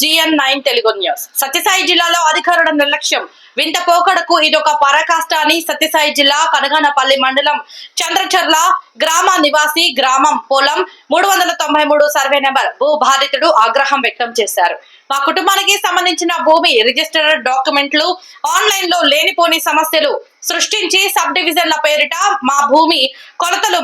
GN nine Telugu news. Satyasai జిల్లాలో అధికారుల నిర్లక్ష్యం. వింత పోకడకు ఇదొక పరాకాష్ట అని సత్యసాయి జిల్లా కనగానపల్లి మండలం చంద్రచర్ల గ్రామ నివాసి గ్రామం పొలం మూడు వందల తొంభై మూడు సర్వే నెంబర్. భూ బాధితుడు ఆగ్రహం వ్యక్తం చేశారు. మా కుటుంబానికి సంబంధించిన భూమి రిజిస్టర్ డాక్యుమెంట్లు ఆన్లైన్లో లేనిపోని సమస్యలు సృష్టించి సబ్ డివిజన్ల పేరిట మా భూమి కొలతలు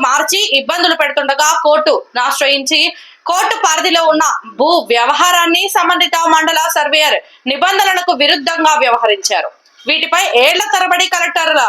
మార్చి ఇబ్బందులు పెడుతుండగా కోర్టు ఆశ్రయించి కోర్టు పరిధిలో ఉన్న భూ వ్యవహారాన్ని సంబంధిత మండల సర్వేయర్ నిబంధనలకు విరుద్ధంగా వ్యవహరించారు. వీటిపై ఏళ్ళ తరబడి కలెక్టర్ల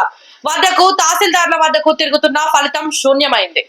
వద్దకు తహసీల్దార్ల వద్దకు తిరుగుతున్న ఫలితం శూన్యమైంది.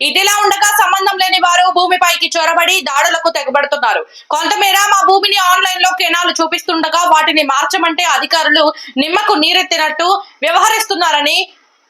ఇదిలా ఉండగా సంబంధం లేని వారు భూమిపైకి చొరబడి దాడులకు తెగబడుతున్నారు. కొంతమేర మా భూమిని ఆన్లైన్లో కెనాలు చూపిస్తుండగా వాటిని మార్చమంటే అధికారులు నిమ్మకు నీరెత్తినట్టు వ్యవహరిస్తున్నారని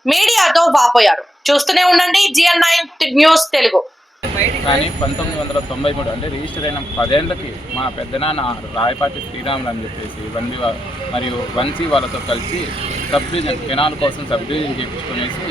మీడియాతో వాపోయారు. చూస్తూనే ఉండండి జిఎన్ నైన్ న్యూస్ తెలుగు. కానీ పంతొమ్మిది వందల తొంభై మూడు అంటే రిజిస్టర్ అయిన పదేళ్ళకి మా పెద్దనాన్న రాయపాటి శ్రీరాములు అని చెప్పేసి వన్వి మరియు వన్సీ వాళ్ళతో కలిసి సబ్ డివిజన్ కెనాల్ కోసం సబ్ డివిజన్ చేయించుకునేసి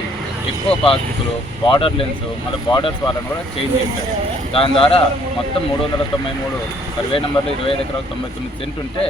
ఎక్కువ పాస్బుక్లు బార్డర్ లెన్స్ మళ్ళీ బార్డర్స్ వాళ్ళని కూడా చేంజ్ చేశారు. దాని ద్వారా మొత్తం మూడు వందల తొంభై మూడు సర్వే నెంబర్లు ఇరవై ఐదు ఎకరాలు తొంభై తొమ్మిది సెంట్లు ఉంటే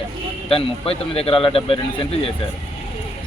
దాన్ని ముప్పై తొమ్మిది ఎకరాల డెబ్బై రెండు సెంట్లు చేశారు.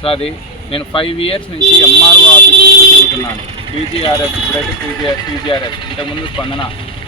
సో అది నేను ఫైవ్ ఇయర్స్ నుంచి ఎంఆర్ఓ ఆఫీస్ చుట్టూ తిరుగుతున్నాను. పీజీఆర్ఎస్ ఇప్పుడైతే పీజీఆర్ పీజీఆర్ఎస్ ఇంతకుముందు స్పందన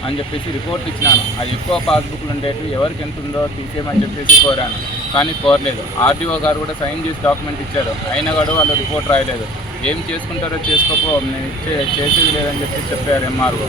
అని చెప్పేసి రిపోర్ట్ ఇచ్చినాను. అది ఎక్కువ పాస్బుక్లు ఉండేవి ఎవరికి ఎంత ఉందో తీసేయమని చెప్పేసి కోరాను. కానీ కోరలేదు. ఆర్డీఓ గారు కూడా సైన్ చేసి డాక్యుమెంట్ ఇచ్చారు. అయినా కూడా వాళ్ళు రిపోర్ట్ రాయలేదు. ఏం చేసుకుంటారో చేసుకోపో నేను ఇచ్చే చేసేది లేదని చెప్పి చెప్పారు ఎంఆర్ఓ.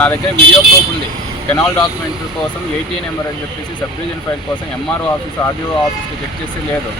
నా దగ్గర వీడియో ప్రూఫ్ ఉంది. కెనాల్ డాక్యుమెంట్ కోసం ఎయిటీ నెంబర్ అని చెప్పేసి సబ్ డివిజన్ ఫైల్ కోసం ఎంఆర్ఓ ఆఫీస్ ఆర్డీఓ ఆఫీస్కి చెక్ చేసి లేదు.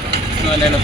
నేను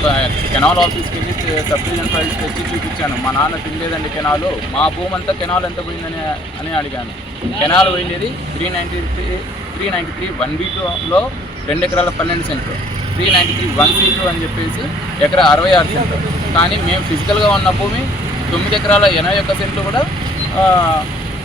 కెనాల్ ఆఫీస్కి వెళ్ళి సబ్ డివిజన్ ఫైల్స్ తెచ్చి చూపించాను. మా నాన్న తినలేదండి కెనాలు. మా భూమి అంతా కెనాల్ ఎంత పోయిందని అని అడిగాను. కెనాల్ పోయింది three ninety three three ninety three one B టూలో రెండు ఎకరాల పన్నెండు సెంట్లు. Three ninety three one B two అని చెప్పేసి ఎకరా అరవై ఆరు సెంట్లు. కానీ మేము ఫిజికల్గా ఉన్న భూమి తొమ్మిది ఎకరాల ఎనభై ఒక్క సెంట్లు కూడా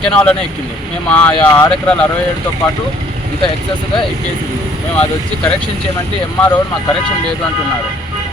కెనాల్ అనే ఎక్కింది. మేము ఆ ఆరు ఎకరాల అరవై ఏడుతో పాటు ఇంకా ఎక్సెస్గా ఎక్కేసింది మేము అది వచ్చి కరెక్షన్ చేయమంటే ఎంఆర్ఓ మాకు కరెక్షన్ లేదు అంటున్నారు.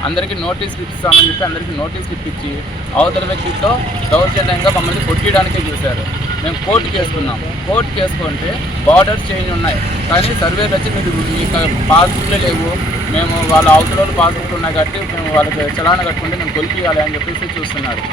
అందరికీ నోటీస్ ఇప్పిస్తామని చెప్పి అందరికీ నోటీస్ ఇప్పించి అవతల వ్యక్తితో దౌర్జన్యంగా మమ్మల్ని కొట్టియడానికే చూశారు. మేము కోర్టు వేసుకున్నాం కోర్టు చేసుకుంటే బార్డర్స్ చేంజ్ ఉన్నాయి. కానీ సర్వే వచ్చి మీకు మీకు పాస్బుక్లే లేవు. మేము వాళ్ళ అవతల పాస్బుక్లు ఉన్నాయి కాబట్టి మేము వాళ్ళకి చలాన కట్టుకుంటే మేము కొలిపియాలి అని చెప్పేసి చూస్తున్నారు.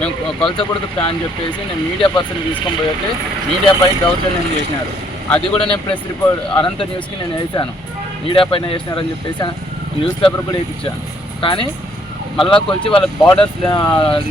మేము కొలచకూడదు ప్లాన్ చెప్పేసి నేను మీడియా పర్సన్ తీసుకొని పోయితే మీడియాపై దౌర్జన్యం చేసినారు. అది కూడా నేను ప్రెస్ రిపోర్ట్ అనంత న్యూస్కి నేను వేసాను మీడియా పైన వేసినారని చెప్పేసి న్యూస్ పేపర్ కూడా వేయించాను కానీ మళ్ళా కొలిచి వాళ్ళ బార్డర్స్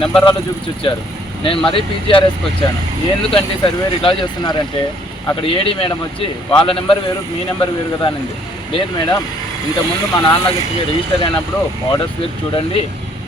నెంబర్ వాళ్ళు చూపించి వచ్చారు. నేను మరీ పీజీఆర్ఎస్కి వచ్చాను. ఎందుకంటే సర్వేర్ ఇలా చేస్తున్నారంటే అక్కడ ఏడీ మేడం వచ్చి వాళ్ళ నెంబర్ వేరు మీ నెంబర్ వేరు కదా అనింది. లేదు మేడం ఇంతకుముందు మా నాన్నకి రిజిస్టర్ అయినప్పుడు బార్డర్స్ వేరు చూడండి.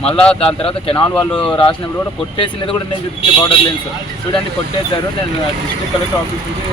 మళ్ళీ దాని తర్వాత కెనాల్ వాళ్ళు రాసినప్పుడు కూడా కొట్టేసినది కూడా నేను చూపించే బార్డర్ లెన్స్. చూడండి కొట్టేశారు. నేను డిస్ట్రిక్ట్ కలెక్టర్ ఆఫీస్ నుంచి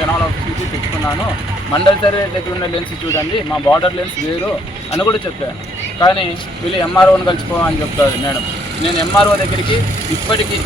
కెనాల్ ఆఫీస్ నుంచి తెచ్చుకున్నాను. మండల్ సర్వే దగ్గర ఉన్న లెన్స్ చూడండి మా బార్డర్ లెన్స్ వేరు అని కూడా చెప్పాను కానీ వీళ్ళు ఎంఆర్ఓని కలిసిపో అని చెప్తారు మేడం. నేను ఎంఆర్ఓ దగ్గరికి ఇప్పటికీ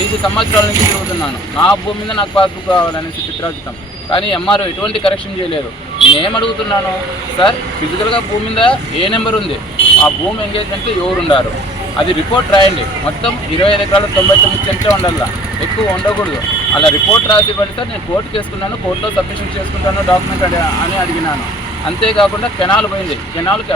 ఐదు సంవత్సరాల నుంచి తిరుగుతున్నాను. నా భూమి మీద నాకు పాస్బుక్ కావాలనేసి చిత్రాజితం కానీ ఎంఆర్ఓ ఎటువంటి కరెక్షన్ చేయలేదు. నేను అడుగుతున్నాను? సార్ ఫిజికల్గా భూమి మీద ఏ నెంబర్ ఉంది? ఆ భూమి ఎంగేజ్మెంట్లో ఎవరు ఉండారు? అది రిపోర్ట్ రాయండి. మొత్తం ఇరవై ఐదు ఎకరాలు తొంభై తొమ్మిది సెంట్లే ఉండాలా. ఎక్కువ ఉండకూడదు. అలా రిపోర్ట్ రాసి ఇవ్వండి సార్. నేను కోర్టు చేసుకున్నాను కోర్టులో సబ్మిషన్ చేసుకుంటాను. డాక్యుమెంట్ అని అడిగినాను. అంతేకాకుండా కెనాల్ పోయింది. కెనాల్కి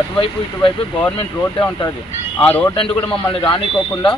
అటువైపు ఇటువైపు గవర్నమెంట్ రోడ్డే ఉంటుంది. ఆ రోడ్ అంటే కూడా మమ్మల్ని రానికోకుండా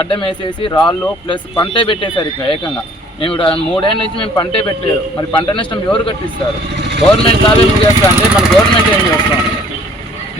అడ్డం వేసేసి రాళ్ళు ప్లస్ పంటే పెట్టేశారు ఇక్కడ ఏకంగా. మేము మూడేళ్ళ నుంచి మేము పంటే పెట్టలేదు. మరి పంట నష్టం ఎవరు కట్టిస్తారు? గవర్నమెంట్ కావే చేస్తా అంటే మన గవర్నమెంట్ ఏం చేస్తాం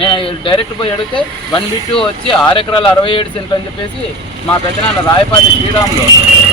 నేను డైరెక్ట్ పోయి అడిగితే వన్ బీ టూ వచ్చి ఆరు ఎకరాలు అరవై ఏడు సెంట్లు అని చెప్పేసి మా పెద్దనాన్న రాయపాటి శ్రీరాములు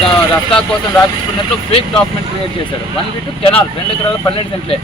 రక్తా రస్తా కోసం రాపించుకున్నట్లు ఫేక్ డాక్యుమెంట్ క్రియేట్ చేశాడు. వన్ బీ టూ కెనాల్ రెండు ఎకరాల పన్నెండు సెంట్లే.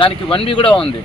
దానికి వన్ బి కూడా ఉంది.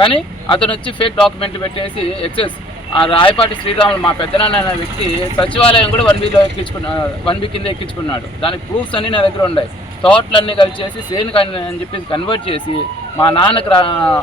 కానీ అతను వచ్చి ఫేక్ డాక్యుమెంట్ పెట్టేసి ఎక్సెస్ ఆ రాయపాటి శ్రీరాములు మా పెద్దనాన్న అనే వ్యక్తి సచివాలయం కూడా వన్ వీలో ఎక్కించుకున్నా వన్ వీ కింద ఎక్కించుకున్నాడు. దానికి ప్రూఫ్స్ అన్నీ నా దగ్గర ఉన్నాయి. తోటలన్నీ కలిసేసి సేను అని చెప్పేసి కన్వర్ట్ చేసి మా నాన్నకు రా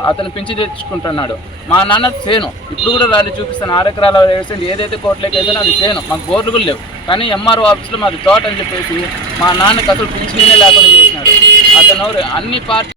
అతను పెంచి తెచ్చుకుంటున్నాడు. మా నాన్న సేను. ఇప్పుడు కూడా రాని చూపిస్తాను. ఆరు ఎకరాల వేసండి ఏదైతే కోట్లకి వేసానో అది సేను. మాకు బోర్లు కూడా లేవు. కానీ ఎంఆర్ఓ ఆఫీస్లో మాది తోట అని చెప్పేసి మా నాన్నకు అసలు పింఛనే లేకుండా చేసినాడు. అతను అన్ని పార్టీ